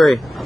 three.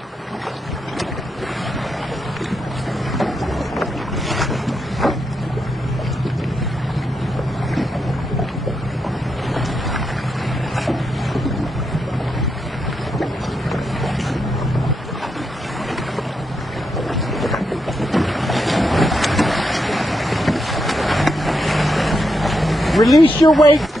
Release your weight.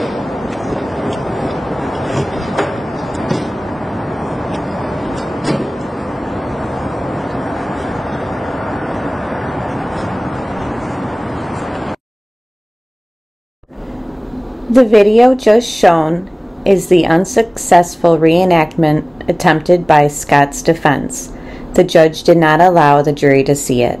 The video just shown is the unsuccessful reenactment attempted by Scott's defense. The judge did not allow the jury to see it.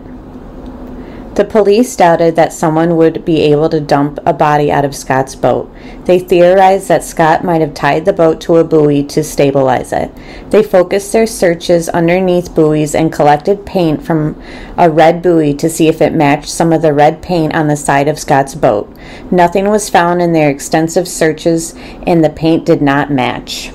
The police doubted that someone would be able to dump a body out of Scott's boat. They theorized that Scott might have tied the boat to a buoy to stabilize it. They focused their searches underneath buoys and collected paint from a red buoy to see if it matched some of the red paint on the side of Scott's boat. Nothing was found in their extensive searches, and the paint did not match.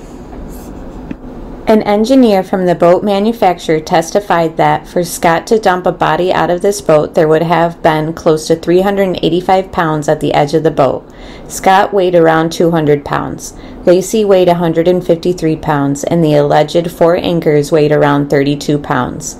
An engineer from the boat manufacturer testified that for Scott to dump a body out of this boat, there would have been close to 385 pounds at the edge of the boat. Scott weighed around 200 pounds. Laci weighed 153 pounds, and the alleged four anchors weighed around 32 pounds.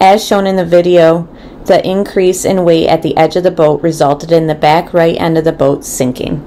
As shown in the video, the increase in weight at the edge of the boat resulted in the back right end of the boat sinking.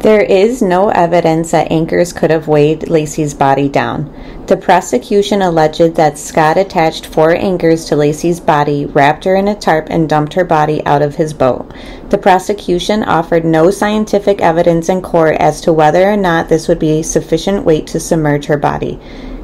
There is no evidence that anchors could have weighed Laci's body down. The prosecution alleged that Scott attached four anchors to Laci's body, wrapped her in a tarp, and dumped her body out of his boat. The prosecution offered no scientific evidence in court as to whether or not this would be sufficient weight to submerge her body.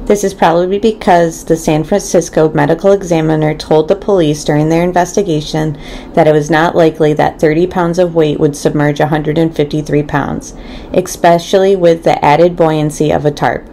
This is probably because the San Francisco medical examiner told the police during their investigation that it was not likely that 30 pounds of weight would submerge 153 pounds, especially with the added buoyancy of a tarp.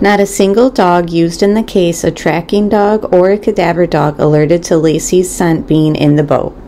Not a single dog used in the case, a tracking dog or a cadaver dog, alerted to Laci's scent being in the boat.